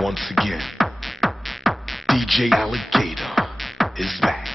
once again. DJ Aligator is back.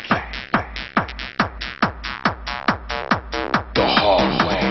The hard way.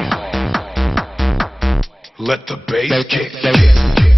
Let the bass kick. Protect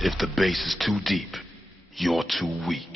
If the bass is too deep, you're too weak.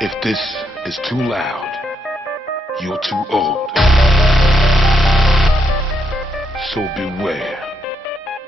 If this is too loud, you're too old. So beware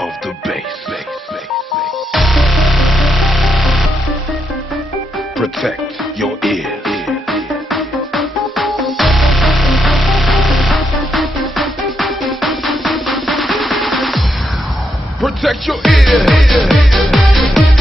of the bass. Protect your ears. Protect your. Protect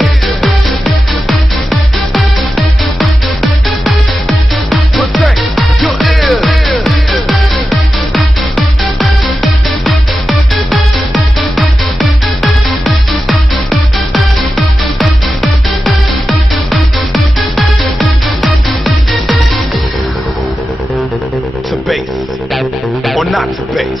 bass?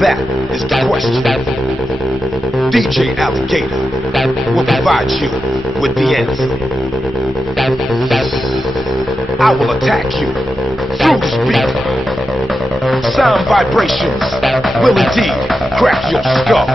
That is the question. DJ Aligator will provide you with the answer. I will attack you through speaker. Sound vibrations will indeed crack your skull.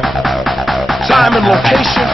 Time and location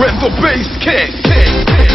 when the bass kick. Do you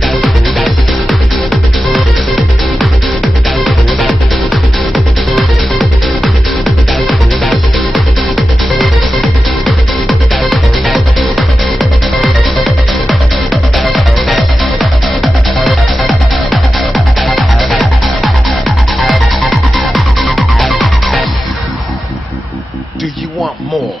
want more?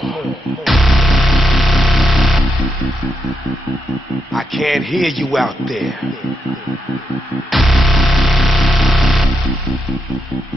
I can't hear you out there.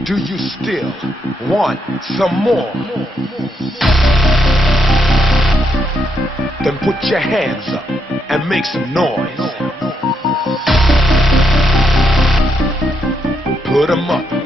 Do you still want some more? Then put your hands up and make some noise. Put 'em up.